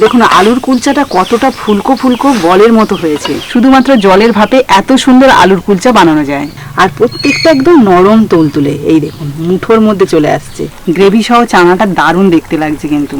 দেখুন, আলুর কুলচাটা কতটা ফুলকো ফুলকো বলের মতো হয়েছে। শুধুমাত্র জলের ভাপে এত সুন্দর আলুর কুলচা বানানো যায়। আর প্রত্যেকটা একদম নরম তুলতুলে। এই দেখুন, মুঠোর মধ্যে চলে আসছে। গ্রেভি সহ চানাটা দারুণ দেখতে লাগছে কিন্তু।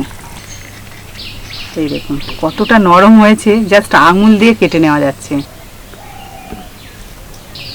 এই দেখুন, কতটা নরম হয়েছে। জাস্ট আঙুল দিয়ে কেটে নেওয়া যাচ্ছে।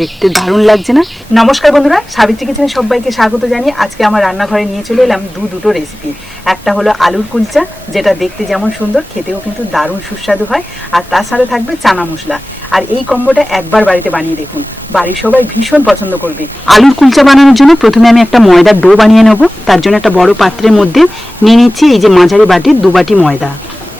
দেখতে দারুণ লাগছে না? নমস্কার বন্ধুরা, সাবিত্রী কিচেনে সবাইকে স্বাগত জানিয়ে আজকে আমার রান্নাঘরে নিয়ে চলে এলাম দু দুটো রেসিপি একটা হলো আলুর কুলচা, যেটা দেখতে যেমন সুন্দর, খেতেও কিন্তু দারুণ সুস্বাদু হয়, আর তার সাথে থাকবে চানা মশলা। আর এই কম্বোটা একবার বাড়িতে বানিয়ে দেখুন। বাড়ির সবাই ভীষণ পছন্দ করবে। আলুর কুলচা বানানোর জন্য প্রথমে আমি একটা ময়দার ডো বানিয়ে নেব। তার জন্য একটা বড় পাত্রের মধ্যে নিয়ে নিচ্ছি এই যে মাঝারি বাটির দু বাটি ময়দা।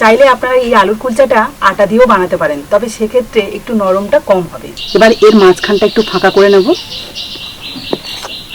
চাইলে আপনারা এই আলুর কুলচাটা আটা দিয়েও বানাতে পারেন। তবে সেক্ষেত্রে একটু নরমটা কম হবে। এবার এর মাঝখানটা একটু ফাঁকা করে নেব।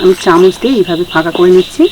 আমি চামচ দিয়ে এইভাবে ফাঁকা করে নিচ্ছি।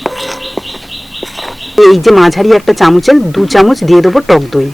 এই যে মাঝারি একটা চামচের দু চামচ দিয়ে দেবো টক দই।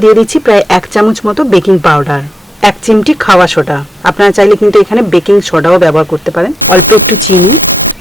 দিয়ে দিচ্ছি প্রায় এক চামচ মতো বেকিং পাউডার। এক চিমটি খাওয়া সোডা। আপনারা চাইলে কিন্তু এখানে বেকিং সোডাও ব্যবহার করতে পারেন। অল্প একটু চিনি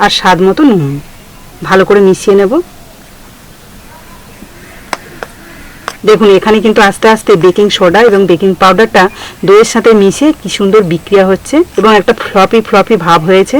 আর স্বাদ মতো নুন। ভালো করে মিশিয়ে নেব। দেখুন, এখানে কিন্তু আস্তে আস্তে বেকিং সোডা এবং বেকিং পাউডারটা দইয়ের সাথে মিশে কি সুন্দর বিক্রিয়া হচ্ছে এবং একটা ফ্লপি ফ্লপি ভাব হয়েছে।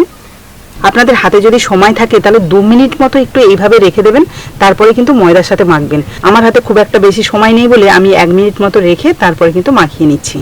আপনাদের হাতে যদি সময় থাকে, তাহলে দু মিনিট মতো একটু এইভাবে রেখে দেবেন, তারপরে কিন্তু ময়দার সাথে মাখবেন। আমার হাতে খুব একটা বেশি সময় নেই বলে আমি এক মিনিট মতো রেখে তারপরে কিন্তু মাখিয়ে নিচ্ছি।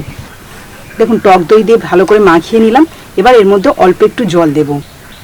দেখুন, টক দই দিয়ে ভালো করে মাখিয়ে নিলাম, এবার এর মধ্যে অল্প একটু জল দেব।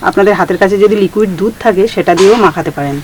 আপনাদের হাতের কাছে যদি লিকুইড দুধ থাকে, সেটা দিয়েও মাখাতে পারেন।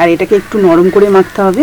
আর এটাকে একটু নরম করে মাখতে হবে।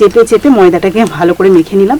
চেপে চেপে ময়দাটাকে ভালো করে মেখে নিলাম।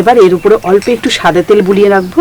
এবার এর উপরে অল্প একটু সাদা তেল বুলিয়ে রাখব।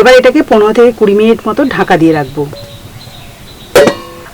এবার এটাকে পনেরো থেকে কুড়ি মিনিট মতো ঢাকা দিয়ে রাখব।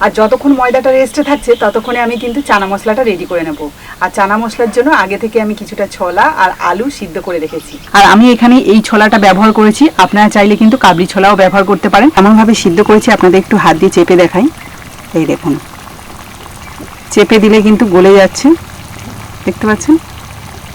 আর যতক্ষণ ময়দাটা রেস্টে থাকছে, ততক্ষণে আমি কিন্তু চানা মশলাটা রেডি করে নেব। আর চানা মশলার জন্য আগে থেকে আমি কিছুটা ছোলা আর আলু সিদ্ধ করে রেখেছি। আর আমি এখানে এই ছোলাটা ব্যবহার করেছি। আপনারা চাইলে কিন্তু কাবলি ছোলাও ব্যবহার করতে পারেন। এমনভাবে সিদ্ধ করেছি, আপনাদের একটু হাত দিয়ে চেপে দেখাই। এই দেখুন। চেপে দিলে কিন্তু গলে যাচ্ছে। দেখতে পাচ্ছেন?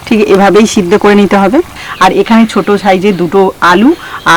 ঠিক এভাবেই সিদ্ধ করে নিতে হবে। আর এখানে ছোট সাইজের দুটো আলু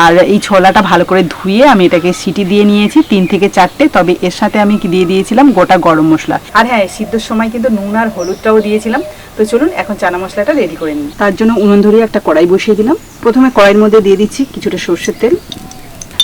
আর এই ছোলাটা ভালো করে ধুয়ে আমি এটাকে সিটি দিয়ে নিয়েছি তিন থেকে চারটে। তবে এর সাথে আমি কি দিয়ে দিয়েছিলাম? গোটা গরম মশলা। আর হ্যাঁ সিদ্ধর সময় কিন্তু নুন আর হলুদটাও দিয়েছিলাম। তো চলুন, এখন চানা মশলাটা রেডি করে নিই। তার জন্য উনুন ধরিয়ে একটা কড়াই বসিয়ে দিলাম। প্রথমে কড়াইয়ের মধ্যে দিয়ে দিচ্ছি কিছুটা সর্ষের তেল।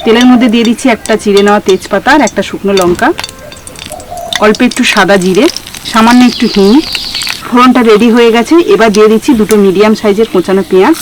তেলের মধ্যে দিয়ে দিচ্ছি একটা চিড়ে নেওয়া তেজপাতা আর একটা শুকনো লঙ্কা। অল্প একটু সাদা জিরে। সামান্য একটু হিং। ফোড়নটা রেডি হয়ে গেছে। এবার দিয়ে দিচ্ছি দুটো মিডিয়াম সাইজের কোঁচানো পেঁয়াজ।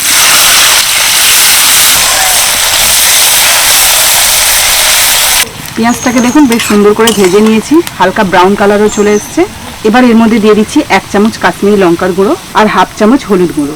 পেঁয়াজটাকে দেখুন, বেশ সুন্দর করে ভেজে নিয়েছি। হালকা ব্রাউন কালারও চলে এসছে। এবার এর মধ্যে দিয়ে দিচ্ছি এক চামচ কাশ্মীরি লঙ্কার গুঁড়ো আর হাফ চামচ হলুদ গুঁড়ো।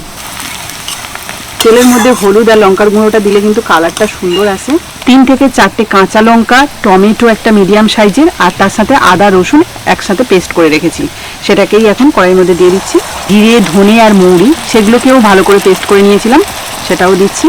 তেলের মধ্যে হলুদ আর লঙ্কার গুঁড়োটা দিলে কিন্তু কালারটা সুন্দর আসে। তিন থেকে চারটে কাঁচা লঙ্কা, টমেটো একটা মিডিয়াম সাইজের, আর তার সাথে আদা, রসুন একসাথে পেস্ট করে রেখেছি। সেটাকেই এখন কড়াইয়ের মধ্যে দিয়ে দিচ্ছি। জিরে, ধনে আর মৌরি, সেগুলোকেও ভালো করে পেস্ট করে নিয়েছিলাম, সেটাও দিচ্ছি।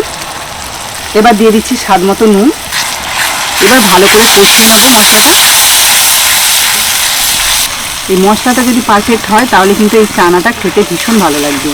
এবার দিয়ে দিচ্ছি স্বাদ মতো নুন। এবার ভালো করে কষিয়ে নেব মশলাটা। এই মশলাটা যদি পারফেক্ট হয়, তাহলে কিন্তু এই চানাটা খেতে ভীষণ ভালো লাগবে।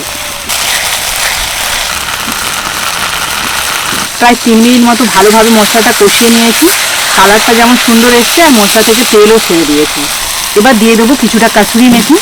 প্রায় তিন মিনিট মতো ভালোভাবে মশলাটা কষিয়ে নিয়েছি। কালারটা যেমন সুন্দর এসছে, আর মশলা থেকে তেলও ছেড়ে দিয়েছে। এবার দিয়ে দেবো কিছুটা কাসুরি মেথি।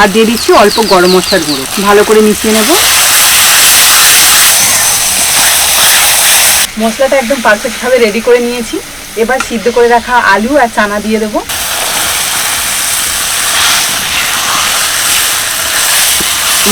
আর দিয়ে দিচ্ছি অল্প গরম মশলার গুঁড়ো। ভালো করে মিশিয়ে নেব। মশলাটা একদম পারফেক্টভাবে রেডি করে নিয়েছি। এবার সিদ্ধ করে রাখা আলু আর চানা দিয়ে দেবো।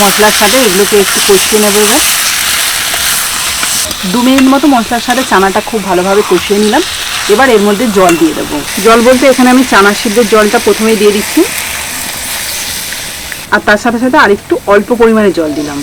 মশলার সাথে এগুলোকে একটু কষিয়ে নেব এবার। দু মিনিট মতো মশলার সাথে চানাটা খুব ভালোভাবে কষিয়ে নিলাম। এবার এর মধ্যে জল দিয়ে দেবো। জল বলতে এখানে আমি চানা সিদ্ধের জলটা প্রথমেই দিয়ে দিচ্ছি। আর তার সাথে সাথে আরেকটু অল্প পরিমাণে জল দিলাম।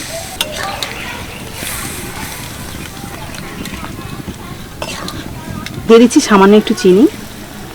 দিয়ে দিচ্ছি সামান্য একটু চিনি।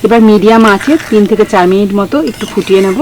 এবার মিডিয়াম আছে তিন থেকে চার মিনিট মতো একটু ফুটিয়ে নেব।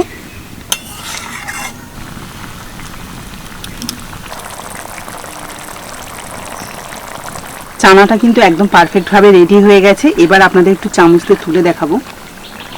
চানাটা কিন্তু একদম পারফেক্টভাবে রেডি হয়ে গেছে। এবার আপনাদের একটু চামচ দিয়ে তুলে দেখাবো।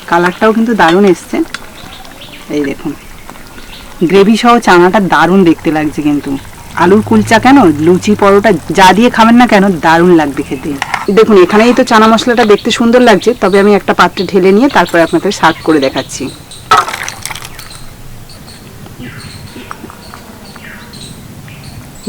কালারটাও কিন্তু দারুণ এসছে। এই দেখুন। গ্রেভি সহ চানাটা দারুণ দেখতে লাগছে কিন্তু। আলুর কুলচা কেন? লুচি, পরোটা যা দিয়ে খাবেন না কেন, দারুণ লাগবে খেতে। দেখুন, এখানেই তো চানা মশলাটা দেখতে সুন্দর লাগছে। তবে আমি একটা পাত্রে ঢেলে নিয়ে তারপরে আপনাদের সার্ভ করে দেখাচ্ছি।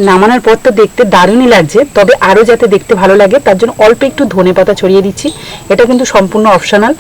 নামানোর পর তো দেখতে দারুণই লাগছে তবে আরও যাতে দেখতে ভালো লাগে তার জন্য অল্প একটু ধনে পাতা ছড়িয়ে দিচ্ছি। এটা কিন্তু সম্পূর্ণ অপশনাল।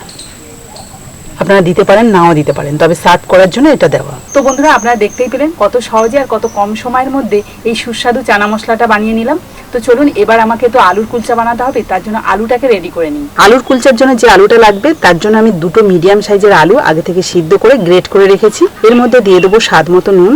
আপনারা দিতে পারেন নাও দিতে পারেন তবে সার্ভ করার জন্য এটা দেওয়া। তো বন্ধুরা আপনারা দেখতেই পেলেন কত সহজে আর কত কম সময়ের মধ্যে এই সুস্বাদু চানা মশলাটা বানিয়ে নিলাম। তো চলুন এবার আমাকে তো আলুর কুলচা বানাতে হবে তার জন্য আলুটাকে রেডি করে নিই। আলুর কুলচার জন্য যে আলুটা লাগবে তার জন্য আমি দুটো মিডিয়াম সাইজের আলু আগে থেকে সিদ্ধ করে গ্রেট করে রেখেছি। এর মধ্যে দিয়ে দেবো স্বাদ মতো নুন।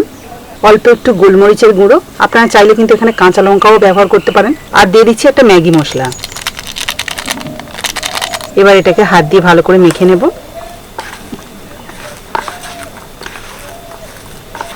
অল্প একটু গোলমরিচের গুঁড়ো। আপনারা চাইলে কিন্তু এখানে কাঁচা লঙ্কাও ব্যবহার করতে পারেন। আর দিয়ে দিচ্ছি একটা ম্যাগি মশলা। এবার এটাকে হাত দিয়ে ভালো করে মেখে নেব।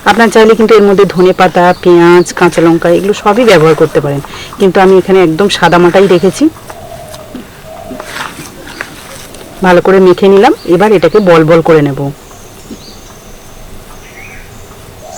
আপনার চাইলে কিন্তু এর মধ্যে ধনে পাতা, পেঁয়াজ, কাঁচা লঙ্কা এগুলো সবই ব্যবহার করতে পারেন। কিন্তু আমি এখানে একদম সাদা মাটাই রেখেছি। ভালো করে মেখে নিলাম। এবার এটাকে বল বল করে নেব।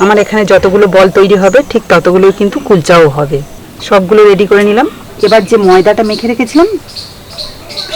আমার এখানে যতগুলো বল তৈরি হবে, ঠিক ততগুলোই কিন্তু কুলচাও হবে। সবগুলো রেডি করে নিলাম। এবার যে ময়দাটা মেখে রেখেছিলাম,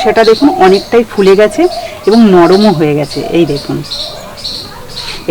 সেটা দেখুন অনেকটাই ফুলে গেছে এবং নরমও হয়ে গেছে। এই দেখুন।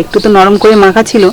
একটু তো নরম করে মাখা ছিল,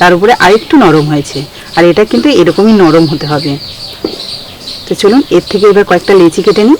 তার উপরে আরেকটু নরম হয়েছে। আর এটা কিন্তু এরকমই নরম হতে হবে। তো চলুন, এর থেকে এবার কয়েকটা লেচি কেটে নিই।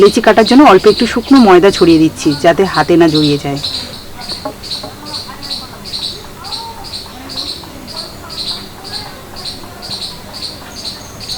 লেচি কাটার জন্য অল্প একটু শুকনো ময়দা ছড়িয়ে দিচ্ছি, যাতে হাতে না জড়িয়ে যায়।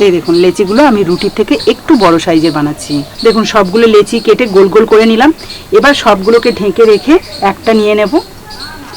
এই দেখুন, লেচিগুলো আমি রুটির থেকে একটু বড় সাইজের বানাচ্ছি। দেখুন, সবগুলো লেচি কেটে গোল গোল করে নিলাম। এবার সবগুলোকে ঢেকে রেখে একটা নিয়ে নেব।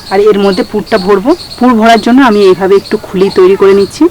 আর এর মধ্যে পুরটা ভরবো। পুর ভরার জন্য আমি এইভাবে একটু খুলি তৈরি করে নিচ্ছি।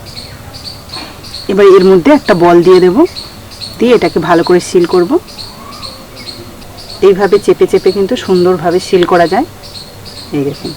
এবার এর মধ্যে একটা বল দিয়ে দেব। দিয়ে এটাকে ভালো করে সিল করব। এইভাবে চেপে চেপে কিন্তু সুন্দরভাবে সিল করা যায়। এই দেখুন।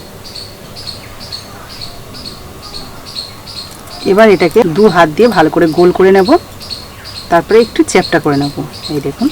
এবার এটাকে দু হাত দিয়ে ভালো করে গোল করে নেব। তারপরে একটু চ্যাপটা করে নেব। এই দেখুন,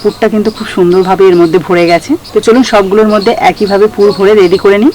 পুরটা কিন্তু খুব সুন্দরভাবে এর মধ্যে ভরে গেছে। তো চলুন সবগুলোর মধ্যে একইভাবে পুর ভরে রেডি করে নিই।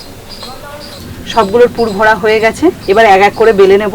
সবগুলোর পুর ভরা হয়ে গেছে। এবার এক এক করে বেলে নেব।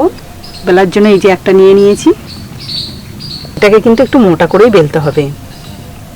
বেলার জন্য এই যে একটা নিয়ে নিয়েছি। এটাকে কিন্তু একটু মোটা করেই বেলতে হবে।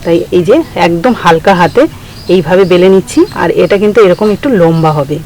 তাই এই যে একদম হালকা হাতে এইভাবে বেলে নিচ্ছি। আর এটা কিন্তু এরকম একটু লম্বা হবে।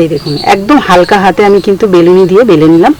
এই দেখুন, একদম হালকা হাতে আমি কিন্তু বেলুনি দিয়ে বেলে নিলাম।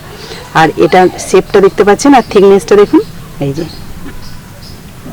আর এটা শেপটা দেখতে পাচ্ছেন, আর থিকনেসটা দেখুন, এই যে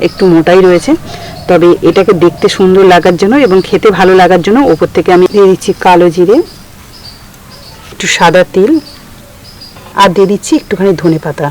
একটু মোটাই রয়েছে। তবে এটাকে দেখতে সুন্দর লাগার জন্য এবং খেতে ভালো লাগার জন্য ওপর থেকে আমি দিয়ে দিচ্ছি কালো জিরে, একটু সাদা তিল, আর দিয়ে দিচ্ছি একটুখানি ধনে পাতা।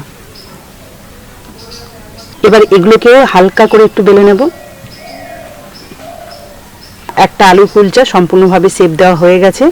এবার এগুলোকে হালকা করে একটু বেলে নেব। একটা আলু কুলচা সম্পূর্ণভাবে সেপ দেওয়া হয়ে গেছে।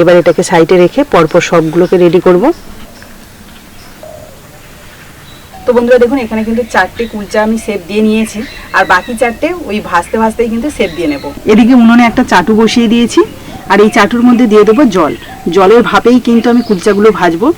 এবার এটাকে সাইডে রেখে পরপর সবগুলোকে রেডি করব। তো বন্ধুরা দেখুন এখানে কিন্তু চারটে কুলচা আমি সেপ দিয়ে নিয়েছি আর বাকি চারটে ওই ভাজতে ভাজতেই কিন্তু সেপ দিয়ে নেব। এদিকে উনুনে একটা চাটু বসিয়ে দিয়েছি আর এই চাটুর মধ্যে দিয়ে দেবো জল। জলের ভাপেই কিন্তু আমি কুলচাগুলো ভাজবো।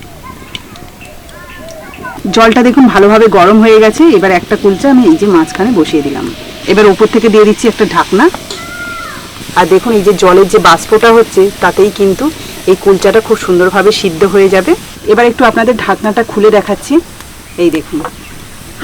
জলটা দেখুন ভালোভাবে গরম হয়ে গেছে এবার একটা কুলচা আমি এই যে মাঝখানে বসিয়ে দিলাম। এবার ওপর থেকে দিয়ে দিচ্ছি একটা ঢাকনা। আর দেখুন এই যে জলের যে বাষ্পটা হচ্ছে, তাতেই কিন্তু এই কুলচাটা খুব সুন্দরভাবে সিদ্ধ হয়ে যাবে। এবার একটু আপনাদের ঢাকনাটা খুলে দেখাচ্ছি। এই দেখুন,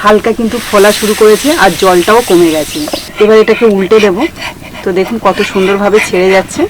হালকা কিন্তু ফলা শুরু করেছে আর জলটাও কমে গেছে। এবার এটাকে উল্টে দেব। তো দেখুন কত সুন্দরভাবে ছেড়ে যাচ্ছে।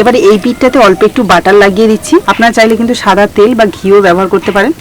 এবার এই পিঠটাতে অল্প একটু বাটার লাগিয়ে দিচ্ছি। আপনারা চাইলে কিন্তু সাদা তেল বা ঘিও ব্যবহার করতে পারেন।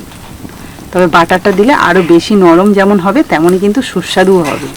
তবে বাটারটা দিলে আরও বেশি নরম যেমন হবে, তেমনই কিন্তু সুস্বাদুও হবে।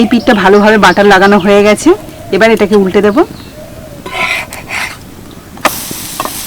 এই পিঠটা ভালোভাবে বাটার লাগানো হয়ে গেছে। এবার এটাকে উল্টে দেব।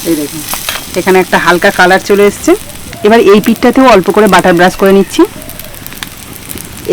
এই দেখুন, এখানে একটা হালকা কালার চলে এসছে। এবার এই পিঠটাতেও অল্প করে বাটার ব্রাশ করে নিচ্ছি।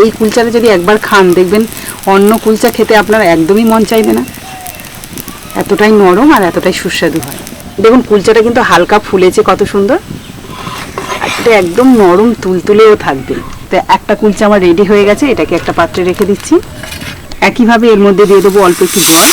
এই কুলচাটা যদি একবার খান, দেখবেন অন্য কুলচা খেতে আপনার একদমই মন চাইবে না। এতটাই নরম আর এতটাই সুস্বাদু হয়। দেখুন, কুলচাটা কিন্তু হালকা ফুলেছে, কত সুন্দর। এটা একদম নরম, তুলতুলেও থাকবে। তো একটা কুলচা আমার রেডি হয়ে গেছে, এটাকে একটা পাত্রে রেখে দিচ্ছি। একইভাবে এর মধ্যে দিয়ে দেবো অল্প একটু জল।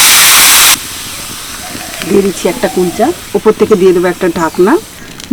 দিয়ে দিচ্ছি একটা কুলচা। উপর থেকে দিয়ে দেবো একটা ঢাকনা।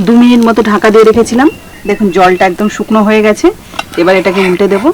দু মিনিট মতো ঢাকা দিয়ে রেখেছিলাম। দেখুন, জলটা একদম শুকনো হয়ে গেছে। এবার এটাকে উল্টে দেব।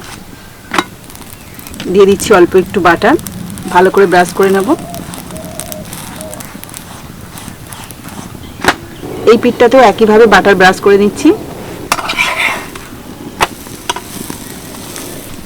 দিয়ে দিচ্ছি অল্প একটু বাটার। ভালো করে ব্রাশ করে নেব। এই পিঠটাতেও একইভাবে বাটার ব্রাশ করে নিচ্ছি।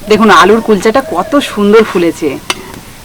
দেখুন, আলুর কুলচাটা কত সুন্দর ফুলেছে।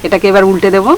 এটাকে এবার উল্টে দেব।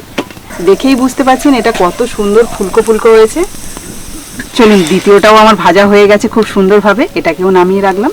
দেখেই বুঝতে পারছেন এটা কত সুন্দর ফুলকো ফুলকো হয়েছে। চলুন, দ্বিতীয়টাও আমার ভাজা হয়ে গেছে খুব সুন্দরভাবে। এটাকেও নামিয়ে রাখলাম।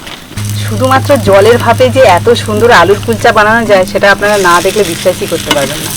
শুধুমাত্র জলের ভাপে যে এত সুন্দর আলুর কুলচা বানানো যায়, সেটা আপনারা না দেখলে বিশ্বাসই করতে পারবেন না।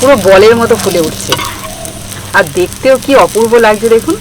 পুরো বলের মতো ফুলে উঠছে। আর দেখতেও কি অপূর্ব লাগছে, দেখুন।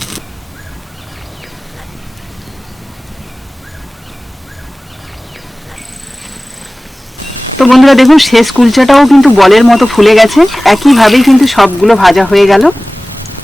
তো বন্ধুরা দেখুন, শেষ কুলচাটাও কিন্তু বলের মতো ফুলে গেছে। একইভাবেই কিন্তু সবগুলো ভাজা হয়ে গেল।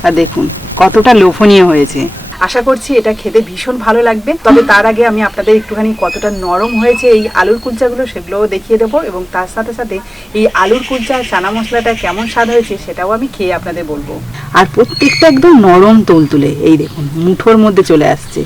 আর দেখুন, কতটা লোভনীয় হয়েছে। আশা করছি এটা খেতে ভীষণ ভালো লাগবে। তবে তার আগে আমি আপনাদের একটুখানি কতটা নরম হয়েছে এই আলুর কুলচাগুলো সেগুলোও দেখিয়ে দেবো এবং তার সাথে সাথে এই আলুর কুলচা, চানা মশলাটা কেমন স্বাদ হয়েছে সেটাও আমি খেয়ে আপনাদের বলব। আর প্রত্যেকটা একদম নরম তুলতুলে। এই দেখুন, মুঠোর মধ্যে চলে আসছে।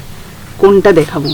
কোনটা দেখাবো?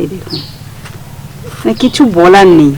এই দেখুন। কিছু বলার নেই।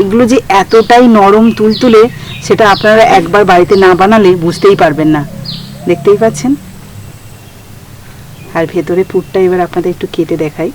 এগুলো যে এতটাই নরম তুলতুলে, সেটা আপনারা একবার বাড়িতে না বানালে বুঝতেই পারবেন না। দেখতেই পাচ্ছেন? আর ভেতরে পুরটা এবার আপনাদের একটু কেটে দেখাই।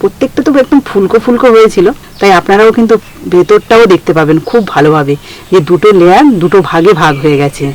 প্রত্যেকটা তো একদম ফুলকো ফুলকো হয়েছিল, তাই আপনারাও কিন্তু ভেতরটাও দেখতে পাবেন খুব ভালোভাবে। যে দুটো লেয়ার দুটো ভাগে ভাগ হয়ে গেছে।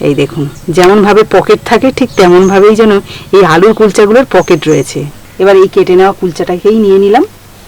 এই দেখুন, যেমনভাবে পকেট থাকে, ঠিক তেমনভাবেই যেন এই আলুর কুলচাগুলোর পকেট রয়েছে। এবার এই কেটে নেওয়া কুলচাটাকেই নিয়ে নিলাম।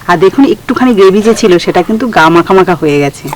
আর দেখুন, একটুখানি গ্রেভি যে ছিল, সেটা কিন্তু গা মাখা হয়ে গেছে।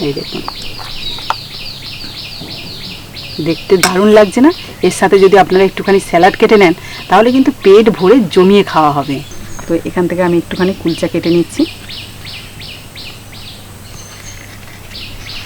এই দেখুন। দেখতে দারুণ লাগছে না? এর সাথে যদি আপনারা একটুখানি স্যালাড কেটে নেন, তাহলে কিন্তু পেট ভরে জমিয়ে খাওয়া হবে। তো এখান থেকে আমি একটুখানি কুলচা কেটে নিচ্ছি।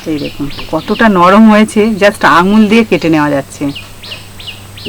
এই দেখুন, কতটা নরম হয়েছে, জাস্ট আঙুল দিয়ে কেটে নেওয়া যাচ্ছে।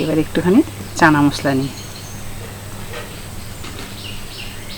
এবার একটুখানি চানা মশলা নিই।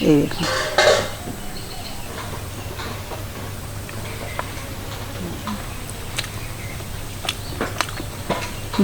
এই দেখুন।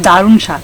দারুণ স্বাদ।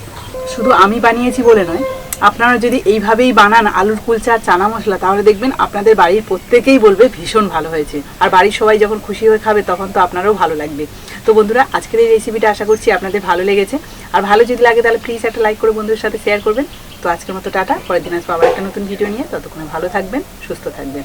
শুধু আমি বানিয়েছি বলে নয়, আপনারা যদি এইভাবেই বানান আলুর কুলচা আর চানা মশলা, তাহলে দেখবেন আপনাদের বাড়ির প্রত্যেকেই বলবে ভীষণ ভালো হয়েছে। আর বাড়ির সবাই যখন খুশি হয়ে খাবে, তখন তো আপনারও ভালো লাগবে। তো বন্ধুরা, আজকের এই রেসিপিটা আশা করছি আপনাদের ভালো লেগেছে। আর ভালো যদি লাগে তাহলে প্লিজ একটা লাইক করে বন্ধুদের সাথে শেয়ার করবেন। তো আজকের মতো টাটা, পরের দিন আসব আবার একটা নতুন ভিডিও নিয়ে। ততক্ষণে ভালো থাকবেন, সুস্থ থাকবেন।